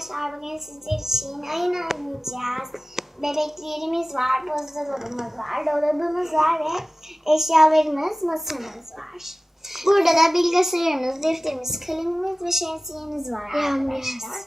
Arkadaşlar bugün sizler için oyun oynayacağız. Bebeklerimiz var, buzdolabımız var, dolabımız var ve eşyalarımız, masamız var. Burada da bilgisayarımız, defterimiz, kalemimiz ve şemsiyemiz var arkadaşlar.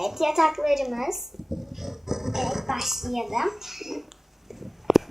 Evet yataklarımız. Evet başlayalım.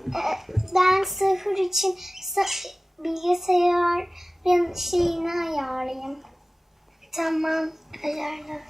Ee, Ben sıfır için sa- bilgisayarın şeyini ayarlayayım. Tamam, ayarla.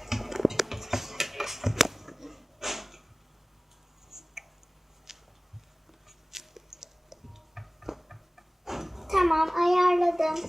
Tamam, ayarladım.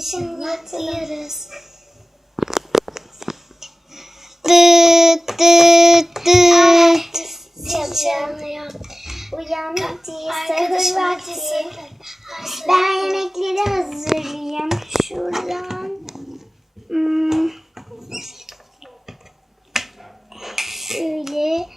Şimdi yatıyoruz. Dıt dıt dıt. Uyandı, Arkadaşlar, sahur vakti. Ben yemekleri. Şuradan. Hmm. Şöyle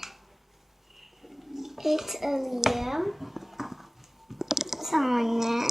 et alayım. Sonra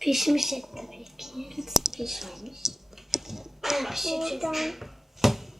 Pişmiş et tabii ki. pişmemiş. Pişecek. Buradan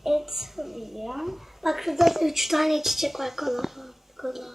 et alayım. Bak şurada da üç tane çiçek var kola. Kola.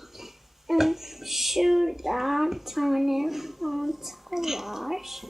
Şurada bir tane fanta var.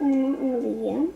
Onu alayım.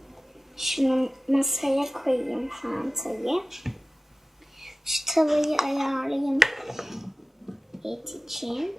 Şunu masaya koyayım fantayı. Şu tavayı ayarlayayım et için.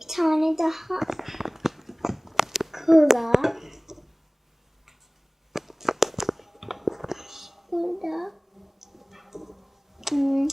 Bir tane daha kola. Burada hmm,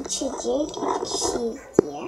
içecek iki kişiyiz diye.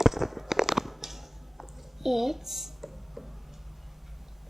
Evet.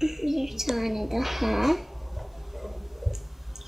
Bir tane daha.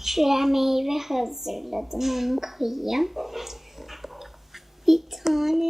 Şuraya meyve hazırladım. Onu koyayım.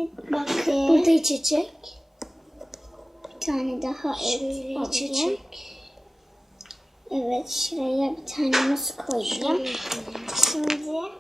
Bir tane Bak de- burada içecek. bir tane daha et Şöyle alayım. içecek. Evet şuraya bir tane muz koyayım. Şöyle. Şimdi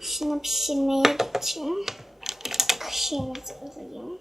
şunu pişirmeye geçeyim. Kaşığımızı alayım.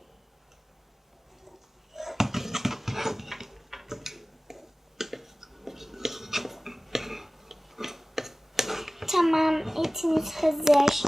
Tamam etimiz hazır.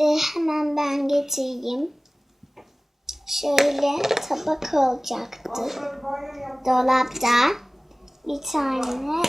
Ee, hemen ben getireyim. Şöyle tabak olacaktı. Dolapta bir tane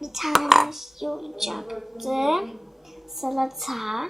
bir tane şey olacaktı. Salata.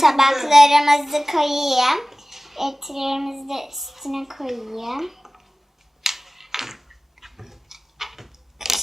Tabaklarımızı koyayım. Etlerimizi de üstüne koyayım.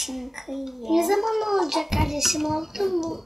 Kaşını koyayım. Ne zaman olacak kardeşim oldu mu?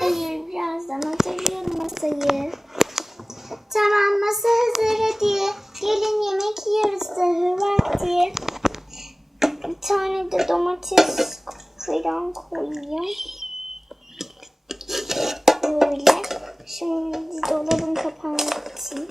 Hayır birazdan hazırlıyorum masayı. Tamam masa hazır hadi. Gelin yemek yiyoruz sahur vakti. Bir tane de domates falan koyayım. Böyle. Şimdi dolabın kapağını kapatayım.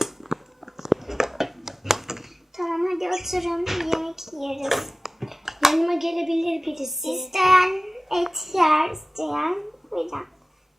Tamam hadi oturun yemek yeriz. Yanıma gelebilir birisi. İsteyen et yer, isteyen filan.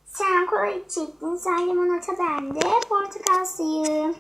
Sen kola içecektin, sen limonata bende, portakal suyu.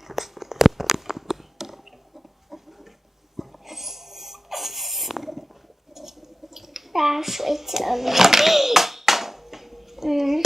Ben şu eti alayım. Hmm,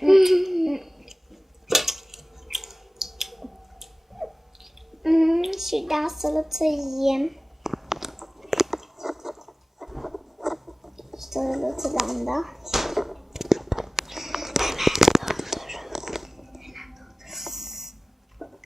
hmm. Hmm, Şuradan salata yiyeyim. Salatadan da.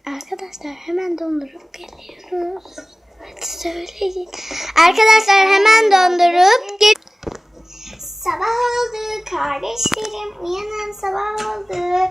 Arkadaşlar hemen dondurup geliyoruz. Hadi söyleyin. Arkadaşlar hemen dondurup gel. Sabah oldu kardeşlerim uyanın sabah oldu.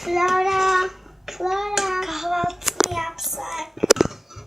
Flora, Flora. Kahvaltı mı yapsak?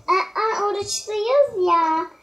Aa, oruçluyuz ya.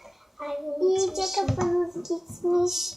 İyice kafanız gitmiş.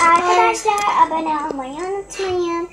Arkadaşlar abone olmayı unutmayın.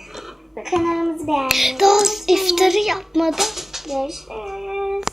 Kanalımızı beğenmeyi unutmayın. iftarı yapmadım. Görüşürüz.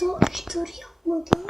Daha iftarı yapmadım.